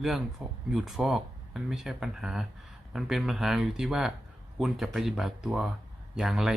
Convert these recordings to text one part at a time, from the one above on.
เรื่องหยุดฟอกมันไม่ใช่ปัญหา มันเป็นปัญหาอยู่ที่ว่าคุณจะปฏิบัติตัวอย่างไร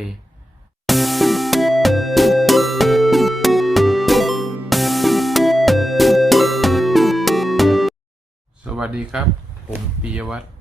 สวัสดีครับ ผมปียวัฒน์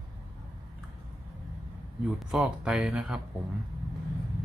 หยุดฟอกไตนะครับผม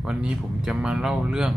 วันนี้ผมจะมาเล่าเรื่อง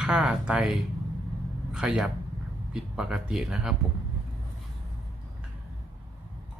ค่าไตขยับผิดปกตินะครับผม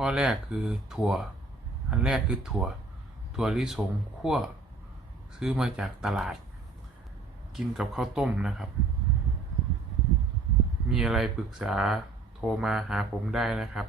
ข้อแรกคือถั่ว อันแรกคือถั่ว ถั่วลิสงคั่ว ซื้อมาจากตลาด กินกับข้าวต้มนะครับ มีอะไรปรึกษาโทรมาหาผมได้นะครับ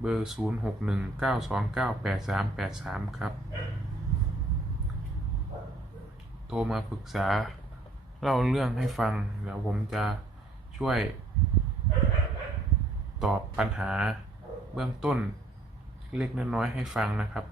เบอร์ 0 6 1 9 2 9 8 3 8 3 ครับ โทรมาปรึกษาเล่าเรื่องให้ฟัง เดี๋ยวผมจะช่วย ตอบปัญหาเบื้องต้นเล็กน้อยให้ฟังนะครับ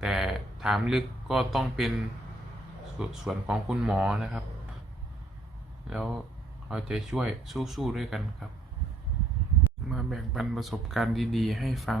แต่ถามลึกก็ต้องเป็นสส่วนของคุณหมอนะครับ แล้วเอาใจช่วยสู้ๆด้วยกันครับ มาแบ่งปันประสบการณ์ดีๆ ให้ฟัง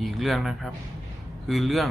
อีกเรื่องนะครับ คือเรื่อง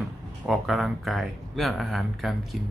ออกกำลังกายเรื่องอาหารการกิน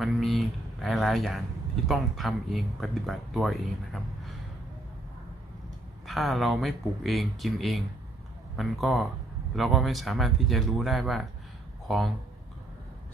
มันมีหลายๆอย่างที่ต้องทำเองปฏิบัติตัวเองนะครับ ถ้าเราไม่ปลูกเองกินเอง มันก็เราก็ไม่สามารถที่จะรู้ได้ว่าของ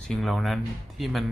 สิ่งเหล่านั้นที่มัน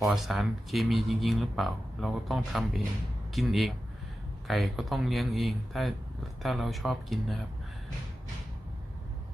ปลอดสารเคมีจริง ๆ หรือเปล่า เราก็ต้องทำเองกินเอง ไก่ก็ต้องเลี้ยงเอง ถ้าถ้าเราชอบกินนะครับ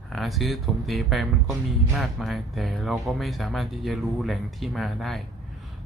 หาซื้อถมเทไปมันก็มีมากมาย แต่เราก็ไม่สามารถที่จะรู้แหล่งที่มาได้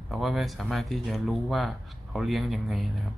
เราก็ไม่สามารถที่จะรู้ว่าเขาเลี้ยงยังไงนะครับ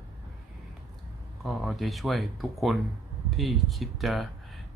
ก็เอาใจช่วยทุกคนที่คิดจะ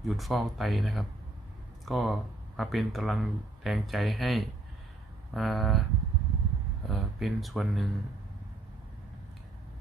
หยุดฟอกไตนะครับ ก็มาเป็นกำลังแรงใจให้มาเออเป็นส่วนหนึ่ง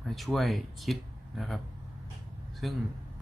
มาช่วยคิดนะครับ ซึ่ง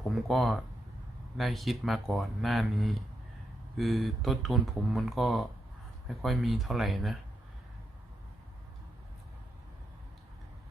ผมก็ได้คิดมาก่อนหน้านี้ คือต้นทุนผมมันก็ไม่ค่อยมีเท่าไหร่นะ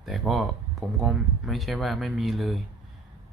แต่ก็ผมก็ไม่ใช่ว่าไม่มีเลย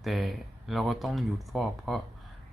แต่เราก็ต้องหยุดฟอก เพราะ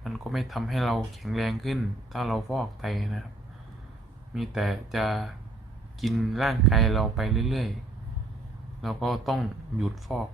มันก็ไม่ทำให้เราแข็งแรงขึ้น ถ้าเราฟอกไตนะครับ มีแต่จะกินร่างกายเราไปเรื่อยๆเราก็ต้องหยุดฟอก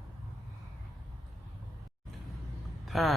ถ้า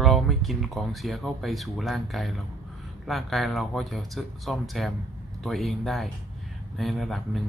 เราไม่กินของเสียเข้าไปสู่ร่างกายเรา ร่างกายเราก็จะซ่อมแซมตัวเองได้ในระดับหนึ่ง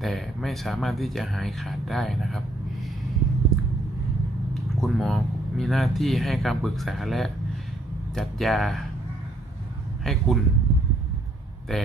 แต่ไม่สามารถที่จะหายขาดได้นะครับ คุณหมอมีหน้าที่ให้คำปรึกษาและจัดยาให้คุณ แต่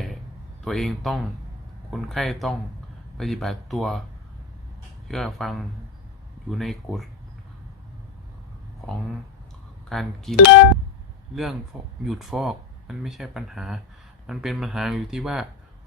ตัวเองต้องคนไข้ต้องปฏิบัติตัวเชื่อฟังอยู่ในกฎของการกิน เรื่องฟอกหยุดฟอกมันไม่ใช่ปัญหา มันเป็นปัญหาอยู่ที่ว่า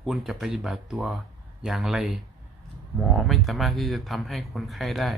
คุณจะปฏิบัติตัวอย่างไร หมอไม่สามารถที่จะทำให้คนไข้ได้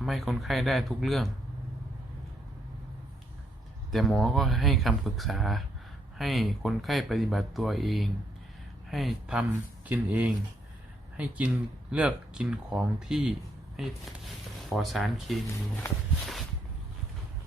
ทำให้คนไข้ได้ทุกเรื่อง แต่หมอก็ให้คำปรึกษา ให้คนไข้ปฏิบัติตัวเอง ให้ทำกินเอง ให้กินเลือกกินของที่ให้ปลอดสารเคมีครับ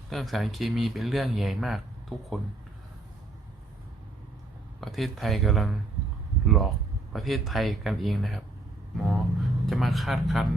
เรื่องสารเคมีเป็นเรื่องใหญ่มากทุกคน ประเทศไทยกำลังหลอกประเทศไทยกันเองนะครับ หมอจะมาคาดคัน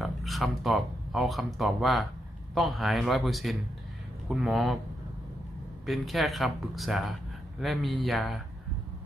กับคำตอบ เอาคำตอบว่าต้องหายร้อยเปอร์เซ็นคุณหมอเป็นแค่คำปรึกษาและมียา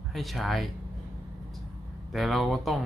ให้ใช้ แต่เราก็ต้อง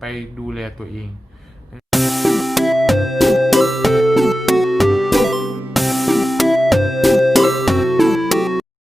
ไปดูแลตัวเอง